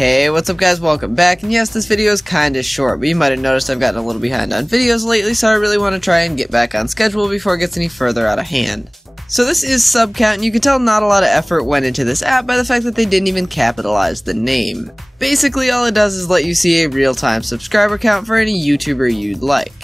Hey, what's up guys, welcome back, and yes, this video is kinda short, but you might have noticed I've gotten a little behind on videos lately, so I really want to try and get back on schedule before it gets any further out of hand. So this is Subcount, and you can tell not a lot of effort went into this app by the fact that they didn't even capitalize the name. Basically, all it does is let you see a real-time subscriber count for any YouTuber you'd like.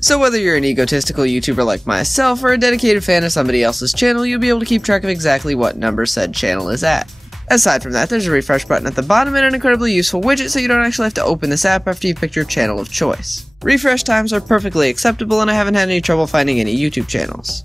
So whether you're an egotistical YouTuber like myself, or a dedicated fan of somebody else's channel, you'll be able to keep track of exactly what number said channel is at. Aside from that, there's a refresh button at the bottom and an incredibly useful widget so you don't actually have to open this app after you pick your channel of choice. Refresh times are perfectly acceptable and I haven't had any trouble finding any YouTube channels.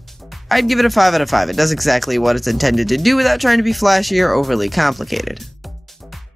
I'd give it a 5 out of 5, it does exactly what it's intended to do without trying to be flashy or overly complicated.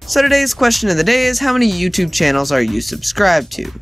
So today's question of the day is how many YouTube channels are you subscribed to?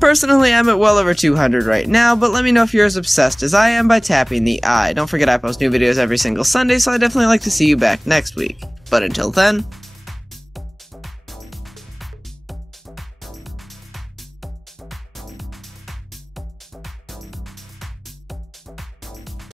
Personally, I'm at well over 200 right now, but let me know if you're as obsessed as I am by tapping the i. Don't forget I post new videos every single Sunday, so I definitely like to see you back next week. But until then,